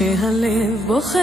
כשהלב בוכה,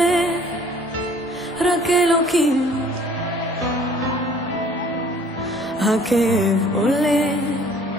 רק אלוקים. הכאב עולה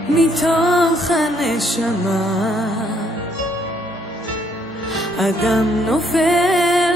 מתוך הנשמה. אדם נופל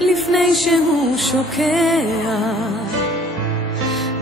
לפני שהוא שוקע,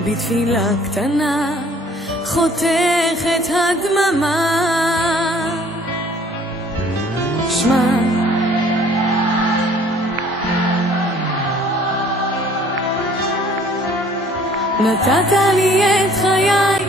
בתפילה קטנה חותכת הדממה. שמע נתת לי את חיי.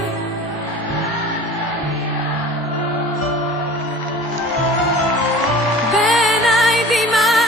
בעיניי דמעה,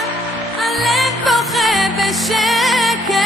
הלב בוכה בשקט.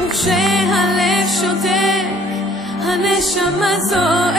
וכשהלב שותק, הנשמה זועקת.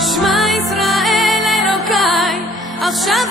שמע ישראל אלוקיי, עכשיו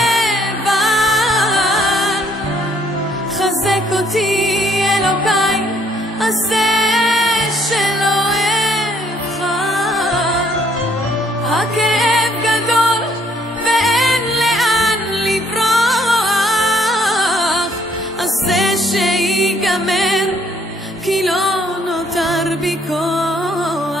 בי כוח.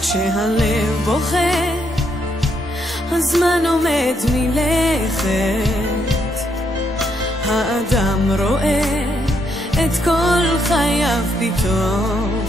כשהלב בוכה, הזמן עומד מלכת. האדם רואה את כל חייו פתאום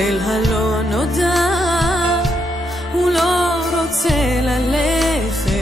אל הלא נודע הוא לא רוצה ללכת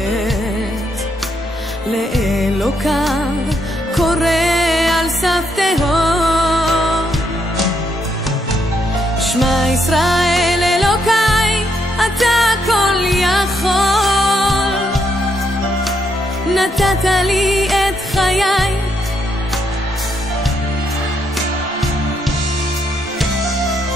לאלוקיו קורא על סף תהום שמע ישראל אלוקיי אתה כל יכול. נתת לי את חיי.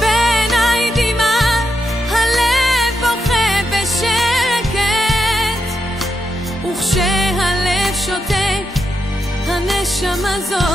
בעיניי דמעה, הלב בוכה בשקט וכשהלב שותק, הנשמה זועקת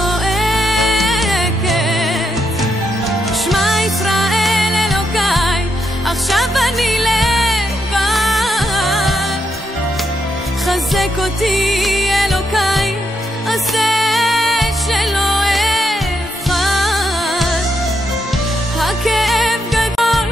חזק אותי אלוקיי, עשה שלא אבחר. הכאב גדול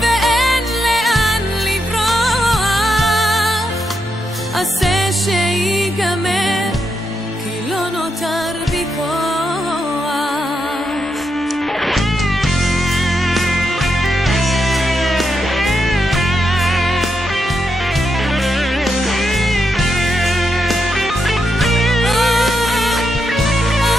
ואין לאן לברוח, עשה שיגמר, כי לא נותר בי